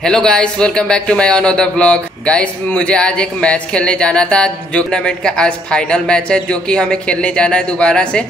Hello guys welcome back to my another blog guys मुझे आज एक मैच खेलने जाना था, जो टूर्नामेंट का आज फाइनल मैच है, जो कि हमें खेलने जाना है दोबारा से।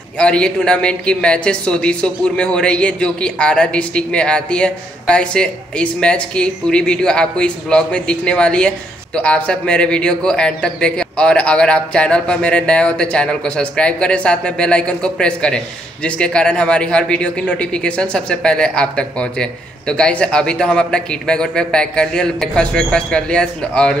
और ये टूर्नामेंट की मैचेस सोदीसोपुर में हो रही है, जो कि आरा डिस्ट्रिक्ट में आती है। गाइस इस मैच की पूरी वीडियो आपको इस ब्लॉग में दिखने वाली है। तो आप सब मेरे वीडियो को एंड तक देखें और अगर आप चैनल पर मेरे नए हो तो चैनल को सब्सक्राइब करें, साथ में बेल आइकन को प्रेस करें, जिसके कारण हमारी हर वीडियो की नोटिफिकेशन सबसे पहले आप तक पहुँचे। तो गाइस अभी तो हम अपना kit bag boot bag pack कर लिया ब्रेकफास्ट ब्रेकफास्ट कर लिया और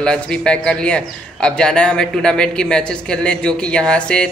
लंच भी पैक कर लिया। अब जाना है हमें टूर्नामेंट की मैचेस खेलने, जो कि यहाँ से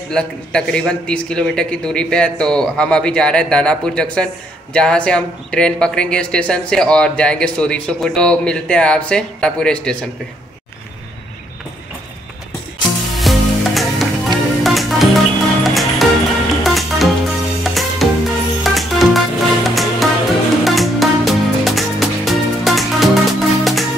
तकरीबन तीस किलोमीटर की दूरी पे है। तो हम अभी जा रहे हैं दानापुर जंक्शन जहाँ से हम ट्रेन पकड़ेंगे स्टेशन से और जाएँगे सोदीसोपुर तो मिलते हैं आपसे दानापुर स्टेशन पे।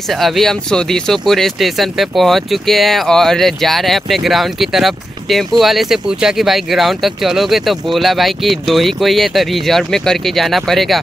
गाइस, अभी हम सोदीसोपुर स्टेशन पे पहुँच चुके हैं और जा रहे हैं अपने ग्राउंड की तरफ़। टेंपू वाले से पूछा कि भाई ग्राउंड तक चलोगे? तो बोला भाई कि दो ही कोई है तो रिज़र्व में करके जाना पड़ेगा।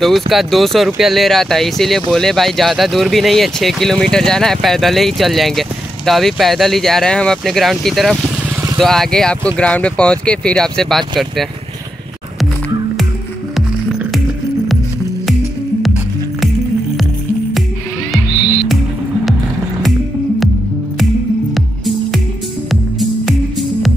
तो उसका दो सौ रुपया ले रहा था, इसीलिए बोले, भाई, ज़्यादा दूर भी नहीं है छः किलोमीटर जाना है, पैदल ही चल जाएँगे। तो अभी पैदल ही जा रहे हैं हम अपने ग्राउंड की तरफ़। तो आगे आपको ग्राउंड में पहुँच के फिर आपसे बात करते हैं।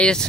इस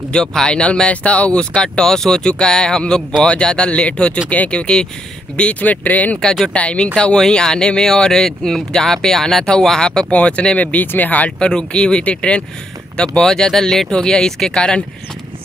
जो फाइनल मैच था और उसका टॉस हो चुका है। हम लोग बहुत ज़्यादा लेट हो चुके हैं क्योंकि बीच में ट्रेन का जो टाइमिंग था, वहीं आने में और जहाँ पे आना था, वहाँ पर पहुँचने में बीच में हाल्ट पर रुकी हुई थी ट्रेन तो बहुत ज़्यादा लेट हो गया। इसके कारण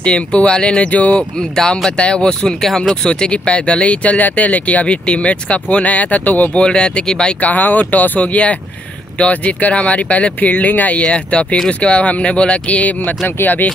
टेंपो वाले ने जो दाम बताया, वो सुन के हम लोग सोचे कि पैदल ही चल जाते हैं। लेकिन अभी टीममेट्स का फ़ोन आया था तो वो बोल रहे थे कि, भाई, कहाँ हो? टॉस हो गया है। टॉस जीतकर हमारी पहले फील्डिंग आई है तो फिर उसके बाद हमने बोला कि मतलब कि अभी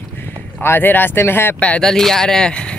आधे रास्ते में है, पैदल ही आ रहे हैं।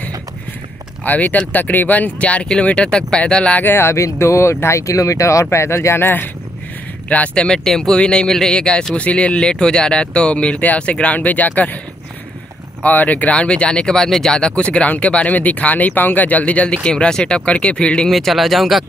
अभी तक तकरीबन चार किलोमीटर तक पैदल आ गए, अभी दो, ढाई किलोमीटर और पैदल जाना है। रास्ते में टेंपो भी नहीं मिल रही है गैस उसीलिए लेट हो जा रहा है तो मिलते हैं आपसे ग्राउंड पे जाकर। और ग्राउंड में जाने के बाद मैं ज़्यादा कुछ ग्राउंड के बारे में दिखा नहीं पाऊँगा जल्दी जल्दी कैमरा सेटअप करके फील्डिंग में चला जाऊँगा।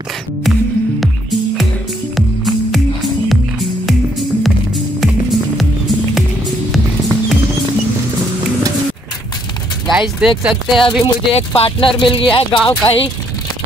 गाइस देख सकते हैं अभी मुझे एक पार्टनर मिल गया है गाँव का ही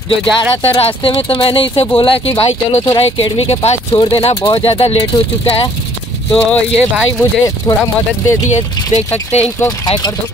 जो जा रहा था रास्ते में तो मैंने इसे बोला कि भाई चलो थोड़ा एकेडमी के पास छोड़ देना बहुत ज़्यादा लेट हो चुका है। तो ये भाई मुझे थोड़ा मदद दे दिए देख सकते हैं इनको। हाई कर दो।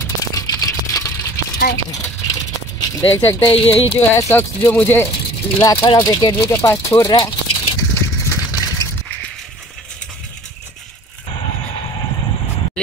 हाय देख सकते हैं यही जो है शख्स जो मुझे लाकर अब एकेडमी के पास छोड़ रहा है।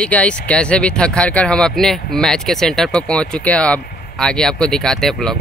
गाइस कैसे भी थक हार कर हम अपने मैच के सेंटर पर पहुँच चुके हैं। अब आगे आपको दिखाते हैं ब्लॉग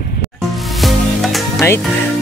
नहीं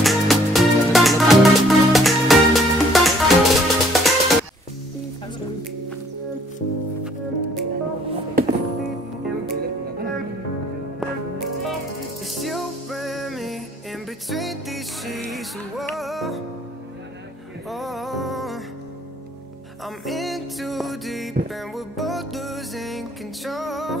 deep and we're both losing control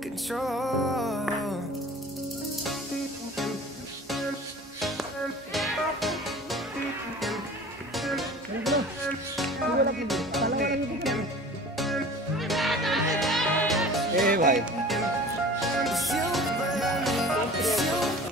Control.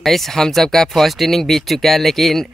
इस हम सबका फ़र्स्ट इनिंग बीत चुका है, लेकिन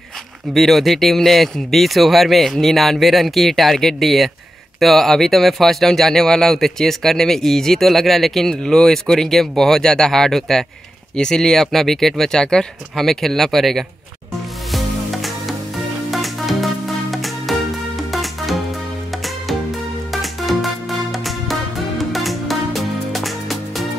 विरोधी टीम ने 20 ओवर में निन्यानवे रन की टारगेट दी है। तो अभी तो मैं फ़र्स्ट राउंड जाने वाला हूँ तो चेस करने में ईजी तो लग रहा है, लेकिन लो स्कोरिंग गेम बहुत ज़्यादा हार्ड होता है। इसीलिए अपना विकेट बचाकर हमें खेलना पड़ेगा।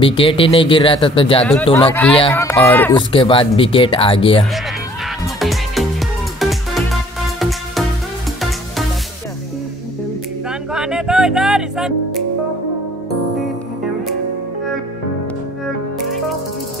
विकेट ही नहीं गिर रहा था तो जादू टोना किया और उसके बाद विकेट आ गया आने दो इधर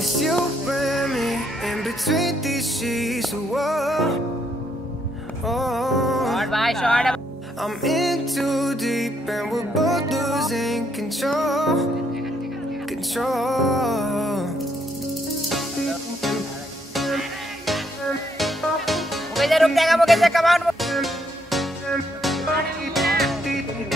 It's you and me in between these sheets. Whoa. Oh, भाई shot I'm in too deep and we're both losing control. Control. मुझे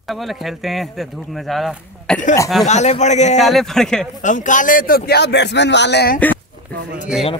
मुझे बोले खेलते हैं तो धूप में ज़्यादा। काले पड़ गए। काले पड़ गए। हम काले तो क्या बैट्समैन वाले हैं?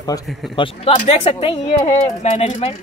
फ़र्स्ट फ़र्स्ट तो आप देख सकते हैं ये है मैनेजमेंट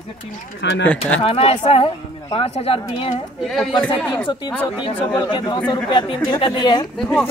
खाना। खाना ऐसा है। पाँच हज़ार दिए हैं एक ऊपर से तीन सौ तीन सौ तीन सौ बोल के नौ सौ रुपया तीन दिन का दिए हैं।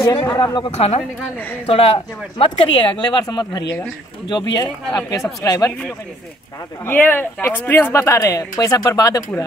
ये मिल रहा आप लोग को खाना। थोड़ा मत करिएगा अगले बार से मत भरिएगा जो भी है आपके सब्सक्राइबर। ये एक्सपीरियंस बता रहे हैं पैसा बर्बाद है पूरा।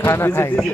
खाना खाएँगे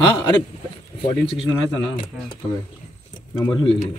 हाँ अरे फोर्टीन सिक्सटीन मैच था ना। कब नंबर ले लिए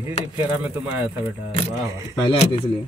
इसी फेरा में तुम आया था बेटा वाह वाह। पहले आए थे। इसलिए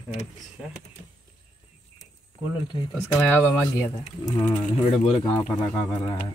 उसका मैं अब गया था। हाँ बेटा बोले कहाँ कर रहा कहाँ कर रहा है।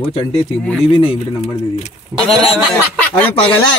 वो चंटे थी बोली भी नहीं बेटे नंबर दे दिया। अरे पागल है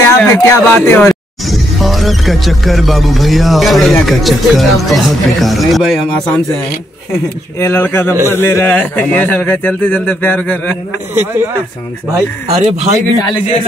यहाँ पे क्या बातें हो औरत का चक्कर बाबू भैया औरत का चक्कर बहुत बेकार नहीं भाई हम आसाम से आए हैं। ये लड़का नंबर ले रहा है। ये लड़का चलते चलते प्यार कर रहा है। भाई अरे भाई भी डाल लीजिए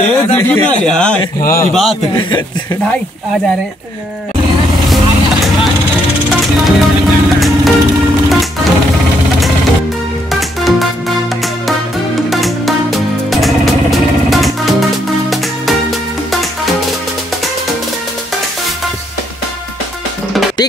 बात भाई आ जा रहे हैं।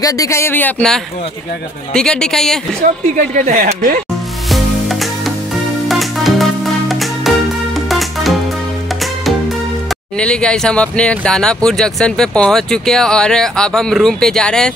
टिकट दिखाइए भैया अपना। टिकट दिखाइए। सब टिकट कटे हैं। फाइनली गाइस हम अपने दानापुर जंक्शन पे पहुँच चुके हैं और अब हम रूम पे जा रहे हैं।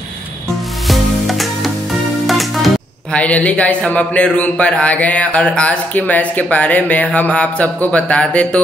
फाइनली गाइस हम अपने रूम पर आ गए हैं और आज के मैच के बारे में हम आप सबको बता दें तो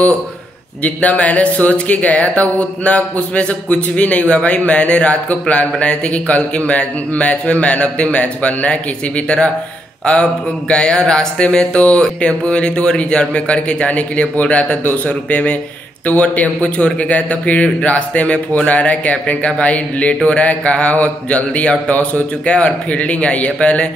जितना मैंने सोच के गया था, वो उतना उसमें से कुछ भी नहीं हुआ। भाई, मैंने रात को प्लान बनाए थे कि कल के मैच मैच में मैन ऑफ़ द मैच बनना है, किसी भी तरह। अब गया रास्ते में तो टेंपो मिली तो वो रिज़र्व में करके जाने के लिए बोल रहा था दो सौ रुपये में। तो वो टेंपो छोड़ के गए तो फिर रास्ते में फ़ोन आ रहा है कैप्टन का, भाई लेट हो रहा है, कहाँ हो? जल्दी और टॉस हो चुका है और फील्डिंग आई है पहले।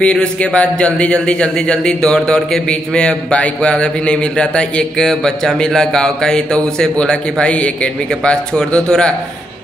फिर उसके बाद जल्दी जल्दी जल्दी जल्दी दौड़ दौड़ के बीच में बाइक वाला भी नहीं मिल रहा था। एक बच्चा मिला गाँव का ही तो उसे बोला कि भाई एकेडमी के पास छोड़ दो थोड़ा।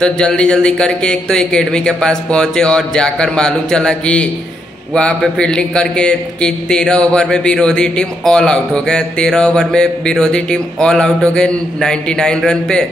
तो जल्दी जल्दी करके एक तो एकेडमी के पास पहुँचे और जाकर मालूम चला कि वहाँ पे फील्डिंग करके कि तेरह ओवर में विरोधी टीम ऑल आउट हो गए। तेरह ओवर में विरोधी टीम ऑल आउट हो गए 99 रन पे।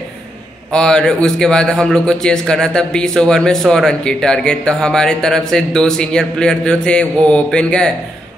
और उसके बाद हम लोग को चेस करना था 20 ओवर में 100 रन की टारगेट तो हमारे तरफ़ से दो सीनियर प्लेयर जो थे, वो ओपन गए।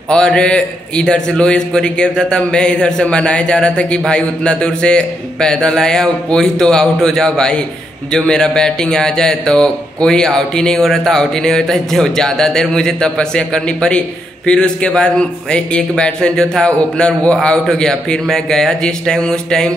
और इधर से लो स्कोरिंग गेम था, तब मैं इधर से मनाया जा रहा था कि भाई उतना दूर से पैदल आया, कोई तो आउट हो जाओ भाई। जो मेरा बैटिंग आ जाए तो कोई आउट ही नहीं हो रहा था आउट ही नहीं हो रहा था। ज़्यादा देर मुझे तपस्या करनी पड़ी, फिर उसके बाद एक बैट्समैन जो था ओपनर वो आउट हो गया। फिर मैं गया जिस टाइम उस टाइम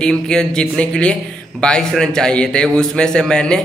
टीम के जीतने के लिए। 22 रन चाहिए थे। उसमें से मैंने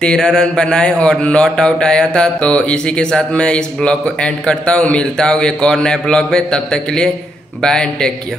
तेरह रन बनाए और नॉट आउट आया था। तो इसी के साथ मैं इस ब्लॉग को एंड करता हूँ। मिलता हूँ एक और नए ब्लॉग में। तब तक के लिए बाय एंड टेक किया